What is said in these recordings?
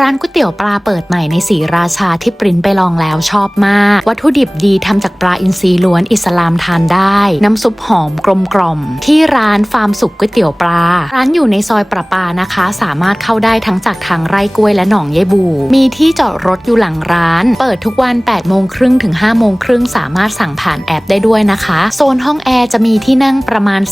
ร้านก๋วยเตี๋ยวปลาเปิดใหม่ในสีราชาที่ปริ้นไปลองแล้วชอบมาก วัตถุดิบดีทำจากปลาอินทรีล้วนอิสลามทานได้ น้ำซุปหอมกลมกล่อม ที่ร้านฟาร์มสุกก๋วยเตี๋ยวปลา ร้านอยู่ในซอยประปานะคะ สามารถเข้าได้ทั้งจากทางไร่กล้วยและหนองยายบู มีที่จอดรถอยู่หลังร้าน เปิดทุกวัน8โมงครึ่งถึง5โมงครึ่งสามารถสั่งผ่านแอปได้ด้วยนะคะ โซนห้องแอร์จะมีที่นั่งประมาณ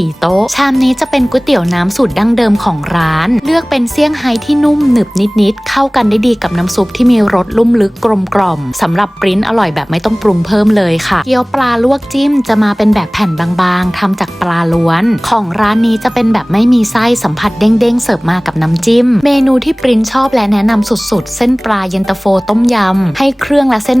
4 โต๊ะ ชามนี้จะเป็นก๋วยเตี๋ยวน้ำสูตรดั้งเดิมของร้าน เลือกเป็นเซี่ยงไฮ้ที่นุ่มหนึบนิดๆเข้าากันได้ดีกับน้ำซุปที่มีรสลุ่มลึกกลมกล่อมสำหรับปริ้นอร่อยแบบไม่ต้องปรุงเพิ่มเลยค่ะ เกี๊ยวปลาลวกจิ้มจะมาเป็นแบบแผ่นบางๆทำจากปลาล้วน ของร้านนี้จะเป็นแบบไม่มีไส้สัมผัสเด้งๆ เสิร์ฟมากับน้ำจิ้ม เมนูที่ปริ้นชอบและแนะนำสุดๆ เส้นปลาเย็นตาโฟต้มยำให้เครื่องและเส้น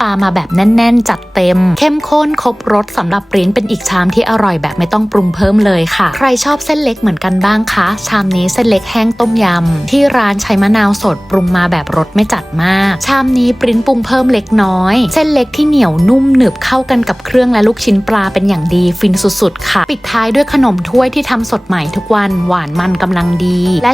ปลามาแบบแน่น ๆ จัดเต็ม เข้มข้นครบรสสำหรับปริ้นเป็นอีกชามที่อร่อยแบบไม่ต้องปรุงเพิ่มเลยค่ะ ใครชอบเส้นเล็กเหมือนกันบ้างคะ ชามนี้เส้นเล็กแห้งต้มยำที่ร้านใช้มะนาวสดปรุงมาแบบรสไม่จัดมาก ชามนี้ปริ้นปรุงเพิ่มเล็กน้อย เส้นเล็กที่เหนียวนุ่มหนึบเข้ากันกับเครื่องและลูกชิ้นปลาเป็นอย่างดีฟินสุดๆ ค่ะ ปิดท้ายด้วยขนมถ้วยที่ทำสดใหม่ทุกวันหวานมันกำลังดี และ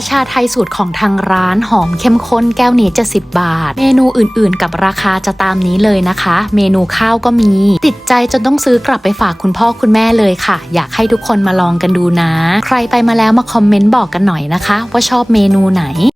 ชาไทยสูตรของทางร้านหอมเข้มข้นแก้วนี้70บาท เมนูอื่นๆ กับราคาจะตามนี้เลยนะคะ เมนูข้าวก็มี ติดใจจนต้องซื้อกลับไปฝากคุณพ่อคุณแม่เลยค่ะ อยากให้ทุกคนมาลองกันดูนะ ใครไปมาแล้วมาคอมเมนต์บอกกันหน่อยนะคะ ว่าชอบเมนูไหน